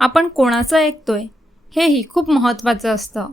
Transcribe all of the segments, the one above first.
आपण कोणाचं ऐकतोय हेही खूप महत्त्वाचं असतं.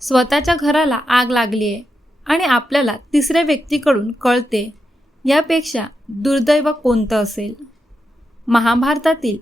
स्वतःच्या घराला आग लागली आहे आणि आपल्याला तिसऱ्या व्यक्तीकडून कळते यापेक्षा दुर्दैव कोणतं असेल? महाभारतातील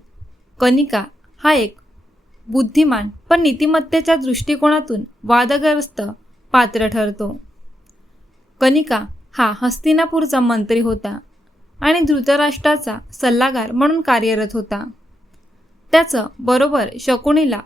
कनिका हा एक बुद्धिमान पण नीतिमत्तेच्या दृष्टिकोनातून वादग्रस्त पात्र ठरतो. कनिका हा हस्तिनापूरचा मंत्री होता आणि धृतराष्ट्राचा सल्लागार म्हणून कार्यरत होता. त्याचं बरोबर शकुनीला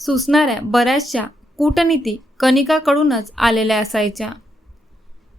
सुचणाऱ्या बऱ्याचशा कूटनीती कनिकाकडूनच आलेल्या असायच्या.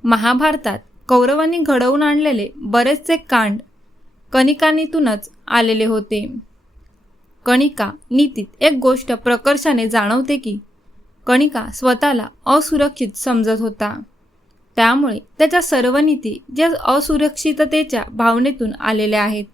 महाभारतात कौरवांनी घडवून आणलेले बरेचसे कांड कनिकानीतूनच आलेले होते. कणिका नीतीत एक गोष्ट प्रकर्षाने जाणवते की कणिका स्वतःला असुरक्षित समजत होता. त्यामुळे त्याच्या सर्व नीती ज्या असुरक्षिततेच्या भावनेतून आलेल्या आहेत.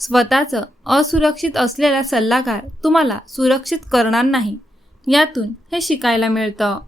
स्वतःचं असुरक्षित असलेला सल्लागार तुम्हाला सुरक्षित करणार नाही. यातून हे शिकायला मिळतं.